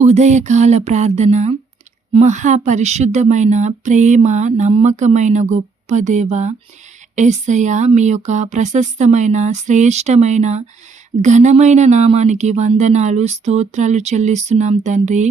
ఉదయకాల ప్రార్థన మహాపరిశుద్ధమైన ప్రేమ నమ్మకమైన గొప్ప దేవ యేసయ్య మీ యొక్క ప్రశస్తమైన శ్రేష్టమైన ఘనమైన నామానికి వందనాలు స్తోత్రాలు చెల్లిస్తున్నాం తండ్రి.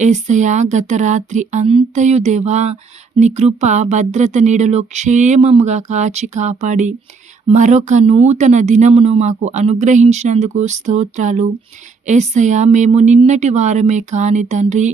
యేసయ్య గత రాత్రి అంతయు దేవా నీ కృప భద్రత నీడలో క్షేమముగా కాచి కాపాడి. మరొక నూతన దినమును మాకు అనుగ్రహించినందుకు స్తోత్రాలు. ఏసయ మేము నిన్నటి వారమే కాని తండ్రి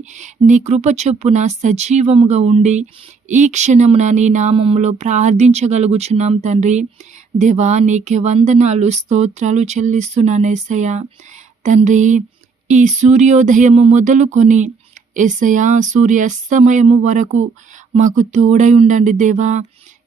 నీ కృప చొప్పున సజీవముగా ఉండి ఈ క్షణమున నీ నామములో ప్రార్థించగలుగుచున్నాం తండ్రి. దేవా నీకే వందనాలు స్తోత్రాలు చెల్లిస్తున్నాను ఏసయ తండ్రి ఈ సూర్యోదయము మొదలుకొని ఎస్సయా సూర్యాస్తమయము వరకు మాకు తోడై ఉండండి దేవా.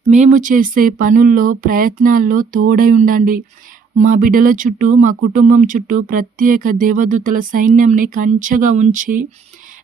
మేము చేసే పనుల్లో ప్రయత్నాల్లో తోడై ఉండండి. మా బిడ్డల చుట్టూ మా కుటుంబం చుట్టూ ప్రత్యేక దేవదూతల సైన్యంని కంచగా ఉంచి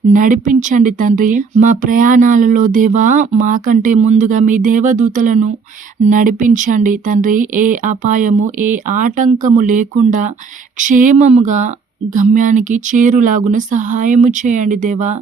నడిపించండి తండ్రి. మా ప్రయాణాలలో దేవా మాకంటే ముందుగా మీ దేవదూతలను నడిపించండి తండ్రి. ఏ అపాయము ఏ ఆటంకము లేకుండా క్షేమముగా గమ్యానికి చేరులాగున సహాయము చేయండి దేవా.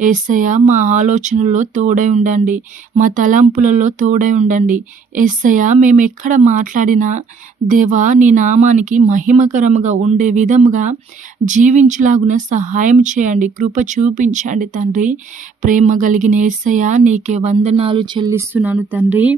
ఏసయ్య మా ఆలోచనల్లో తోడై ఉండండి. మా తలంపులలో తోడై ఉండండి. ఏసయ్య మేము ఎక్కడ మాట్లాడినా దేవా నీ నామానికి మహిమకరముగా ఉండే విధముగా జీవించలాగున సహాయం చేయండి. కృప చూపించండి తండ్రి. ప్రేమ కలిగిన ఏసయ్య నీకే వందనాలు చెల్లిస్తున్నాను తండ్రి.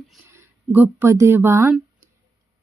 గొప్ప దేవా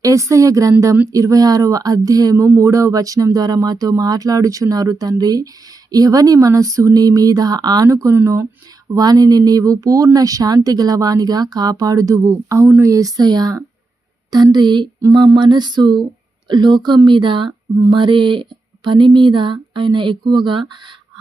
ఏసయ్య గ్రంథం ఇరవై ఆరవ అధ్యాయము మూడవ వచనం ద్వారా మాతో మాట్లాడుచున్నారు తండ్రి. ఎవని మనస్సు నీ మీద ఆనుకొనునో వానిని నీవు పూర్ణ శాంతి గలవానిగా కాపాడుదువు. అవును ఏసయ్య. తండ్రి మా మనస్సు లోకం మీద మరే పని మీద ఆయన ఎక్కువగా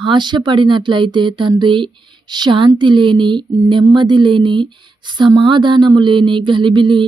ఆశపడినట్లయితే తండ్రి శాంతి లేని నెమ్మది లేని సమాధానము లేని గలిబిలి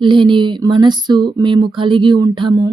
లేని మనస్సు మేము కలిగి ఉంటాము.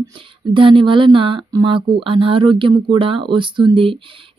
దాని వలన మాకు అనారోగ్యము కూడా వస్తుంది.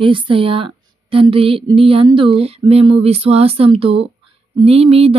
ఏస్తయ్య తండ్రి నీ అందు మేము విశ్వాసంతో నీ మీద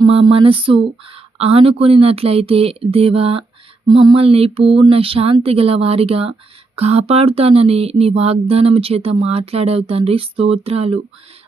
మా మనస్సు ఆనుకునినట్లయితే దేవా మమ్మల్ని పూర్ణ శాంతి గల వారిగా కాపాడుతానని నీ వాగ్దానం చేత మాట్లాడావు తండ్రి. స్తోత్రాలు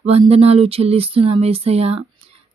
వందనాలు చెల్లిస్తున్నాం ఏసయ్య.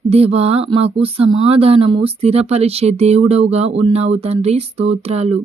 దేవా మాకు సమాధానము స్థిరపరిచే దేవుడవుగా ఉన్నావు తండ్రి స్తోత్రాలు.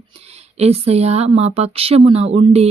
ఏసయ్య మా పక్షమున ఉండి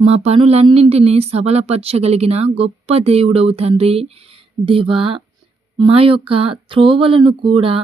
మా పనులన్నింటినీ సబలపరచగలిగిన గొప్ప దేవుడవు తండ్రి. దేవా మా యొక్క త్రోవలను కూడా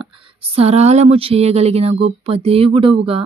సరాలము చేయగలిగిన గొప్ప దేవుడవుగా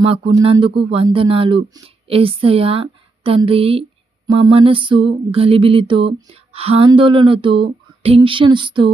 మాకున్నందుకు వందనాలు. ఏసయ్య తండ్రి మా మనస్సు గలిబిలితో ఆందోళనతో టెన్షన్స్తో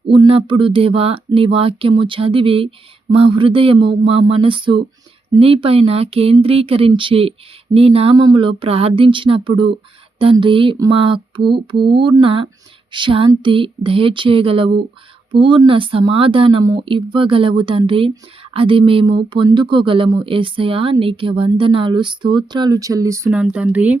ఉన్నప్పుడు దేవా నీ వాక్యము చదివి మా హృదయము మా మనస్సు నీపైన కేంద్రీకరించి నీ నామములో ప్రార్థించినప్పుడు తండ్రి మాకు పూర్ణ శాంతి దయచేయగలవు పూర్ణ సమాధానము ఇవ్వగలవు తండ్రి. అది మేము పొందుకోగలము. ఏసయ నీకే వందనాలు స్తోత్రాలు చెల్లిస్తున్నాను తండ్రి.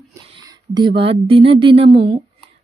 దేవా దినదినము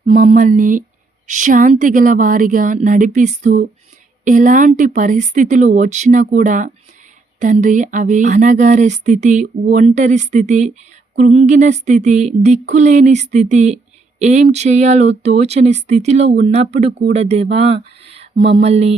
మమ్మల్ని శాంతి గల వారిగా నడిపిస్తూ ఎలాంటి పరిస్థితులు వచ్చినా కూడా తండ్రి అవి అనగారే స్థితి ఒంటరి స్థితి కృంగిన స్థితి దిక్కులేని స్థితి ఏం చేయాలో తోచని స్థితిలో ఉన్నప్పుడు కూడా దేవా మమ్మల్ని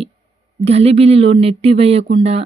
గలిబిలిలో నెట్టివేయకుండా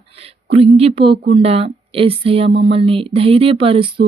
కృంగిపోకుండా ఏసయ్య మమ్మల్ని ధైర్యపరుస్తూ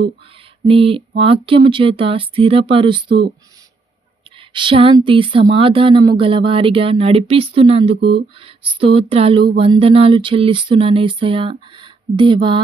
నీ వాక్యము చేత స్థిరపరుస్తూ శాంతి సమాధానము గలవారిగా నడిపిస్తున్నందుకు స్తోత్రాలు వందనాలు చెల్లిస్తున్నానేసయ దేవా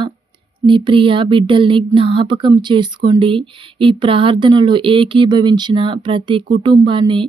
నీ ప్రియ బిడ్డల్ని జ్ఞాపకం చేసుకోండి. ఈ ప్రార్థనలో ఏకీభవించిన ప్రతి కుటుంబాన్ని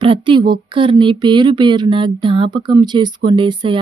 ప్రతి ఒక్కరిని పేరు పేరున జ్ఞాపకం చేసుకోండి ఏసయ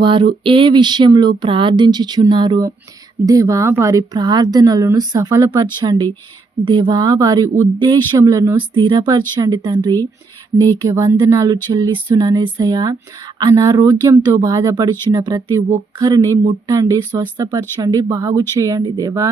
వారు ఏ విషయంలో ప్రార్థించుచున్నారో? దేవా వారి ప్రార్థనలను సఫలపరచండి. దేవా వారి ఉద్దేశములను స్థిరపరచండి తండ్రి. నీకే వందనాలు చెల్లిస్తున్నానేసయ అనారోగ్యంతో బాధపడుచున్న ప్రతి ఒక్కరిని ముట్టండి స్వస్థపరచండి బాగు చేయండి దేవా.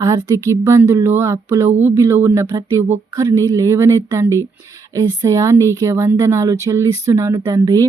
ఆర్థిక ఇబ్బందుల్లో అప్పుల ఊబిలో ఉన్న ప్రతి ఒక్కరిని లేవనెత్తండి. ఏసయ నీకే వందనాలు చెల్లిస్తున్నాను తండ్రి.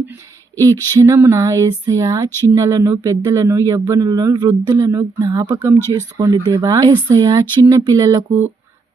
ఈ క్షణమున ఏసయ చిన్నలను పెద్దలను యవ్వనులను వృద్ధులను జ్ఞాపకం చేసుకోండి దేవా. ఏసయ చిన్న పిల్లలకు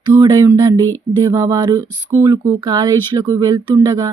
తోడై ఉండండి. దేవా వారు స్కూల్కు కాలేజీలకు వెళ్తుండగా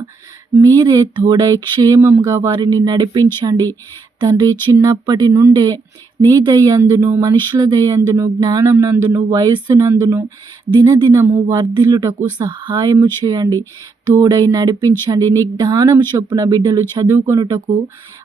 మీరే తోడై క్షేమంగా వారిని నడిపించండి. తండ్రి చిన్నప్పటి నుండే నీ దయందును మనుషుల దయందును జ్ఞానం నందును వయస్సునందును దినదినము వర్ధిల్లుటకు సహాయము చేయండి. తోడై నడిపించండి. నీ జ్ఞానము చొప్పున బిడ్డలు చదువుకొనుటకు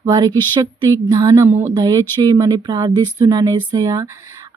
వారికి శక్తి జ్ఞానము దయచేయమని ప్రార్థిస్తున్నానేసయ్య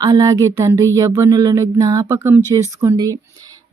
అలాగే తండ్రి యవ్వనులను జ్ఞాపకం చేసుకోండి.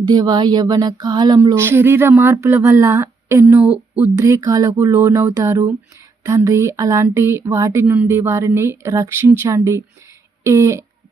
దేవా యవ్వన కాలంలో శరీర మార్పుల వల్ల ఎన్నో ఉద్రేకాలకు లోనవుతారు. తండ్రి అలాంటి వాటి నుండి వారిని రక్షించండి. ఏ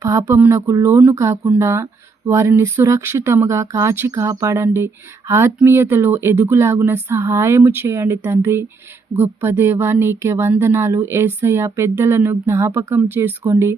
పాపమునకు లోను కాకుండా వారిని సురక్షితముగా కాచి కాపాడండి. ఆత్మీయతలో ఎదుగులాగున సహాయము చేయండి తండ్రి. గొప్ప దేవ నీకే వందనాలు. ఏసయ్య పెద్దలను జ్ఞాపకం చేసుకోండి.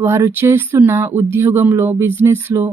వారు చేస్తున్న ఉద్యోగంలో బిజినెస్లో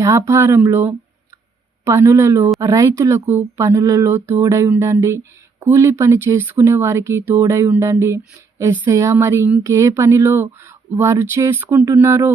వ్యాపారంలో పనులలో రైతులకు పనులలో తోడై ఉండండి. కూలి పని చేసుకునే వారికి తోడై ఉండండి. ఎస్ఐయ మరి ఇంకే పనిలో వారు చేసుకుంటున్నారో?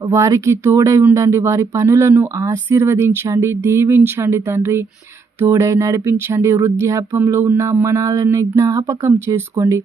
వారికి తోడై ఉండండి వారి పనులను ఆశీర్వదించండి దీవించండి తండ్రి. తోడై నడిపించండి వృద్ధాపంలో ఉన్న అమ్మనాలని జ్ఞాపకం చేసుకోండి.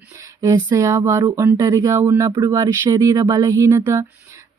ఏసయ వారు ఒంటరిగా ఉన్నప్పుడు వారి శరీర బలహీనత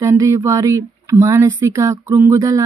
తండ్రి వారి మానసిక కృంగుదల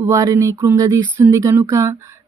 వారిని కృంగదీస్తుంది గనుక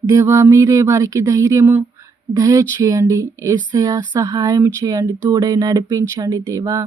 దేవా మీరే వారికి ధైర్యము దయచేయండి. ఏసయ సహాయం చేయండి తోడై నడిపించండి దేవా.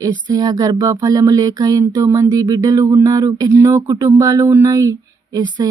ఎస్సయ గర్భఫలము లేక ఎంతోమంది బిడ్డలు ఉన్నారు. ఎన్నో కుటుంబాలు ఉన్నాయి. ఎస్ఐ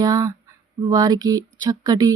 వారికి చక్కటి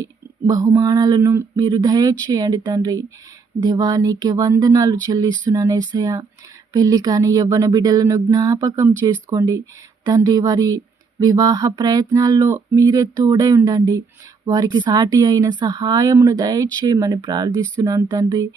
బహుమానాలను మీరు దయచేయండి తండ్రి. దేవా నీకే వందనాలు చెల్లిస్తున్నాను ఎస్సయ పెళ్ళి కాని యవ్వన బిడ్డలను జ్ఞాపకం చేసుకోండి. తండ్రి వారి వివాహ ప్రయత్నాల్లో మీరే తోడై ఉండండి. వారికి సాటి అయిన సహాయమును దయచేయమని ప్రార్థిస్తున్నాను తండ్రి.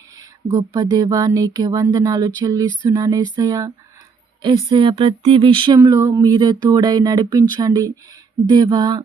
గొప్ప దేవా నీకే వందనాలు చెల్లిస్తున్నాను ఏసయ్య. ఎస్సయ ప్రతి విషయంలో మీరే తోడై నడిపించండి. దేవా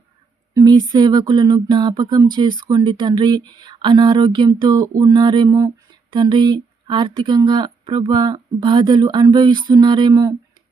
మీ సేవకులను జ్ఞాపకం చేసుకోండి తండ్రి. అనారోగ్యంతో ఉన్నారేమో తండ్రి. ఆర్థికంగా ప్రభా బాధలు అనుభవిస్తున్నారేమో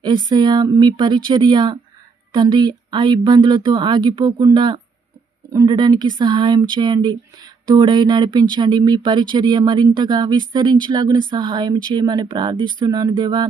ఎస్సయ మీ పరిచర్య తండ్రి ఆ ఇబ్బందులతో ఆగిపోకుండా ఉండడానికి సహాయం చేయండి. తోడై నడిపించండి. మీ పరిచర్య మరింతగా విస్తరించలాగున సహాయం చేయమని ప్రార్థిస్తున్నాను దేవా.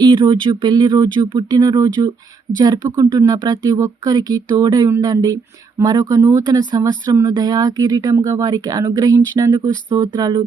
ఈరోజు పెళ్ళి రోజు పుట్టినరోజు జరుపుకుంటున్న ప్రతి ఒక్కరికి తోడై ఉండండి. మరొక నూతన సంవత్సరంను దయాకిరీటంగా వారికి అనుగ్రహించినందుకు స్తోత్రాలు.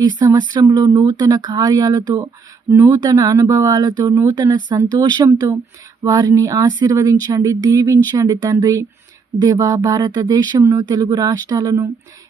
ఈ సంవత్సరంలో నూతన కార్యాలతో నూతన అనుభవాలతో నూతన సంతోషంతో వారిని ఆశీర్వదించండి దీవించండి తండ్రి. దేవా భారతదేశంను తెలుగు రాష్ట్రాలను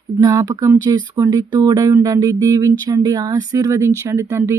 జ్ఞాపకం చేసుకోండి తోడై ఉండండి దీవించండి ఆశీర్వదించండి తండ్రి.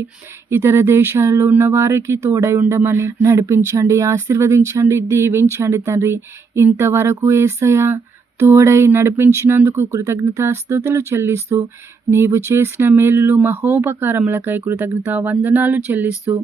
ఇతర దేశాల్లో ఉన్న వారికి తోడై ఉండమని నడిపించండి ఆశీర్వదించండి దీవించండి తండ్రి. ఇంతవరకు ఏసయ తోడై నడిపించినందుకు కృతజ్ఞతాస్థుతులు చెల్లిస్తూ నీవు చేసిన మేలులు మహోపకారములకై కృతజ్ఞత వందనాలు చెల్లిస్తూ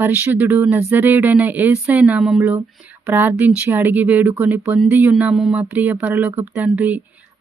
పరిశుద్ధుడు నజరేయుడైన ఏసై నామంలో ప్రార్థించి అడిగి వేడుకొని పొంది ఉన్నాము మా ప్రియ పరలోకపు తండ్రి.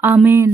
ఆమెన్.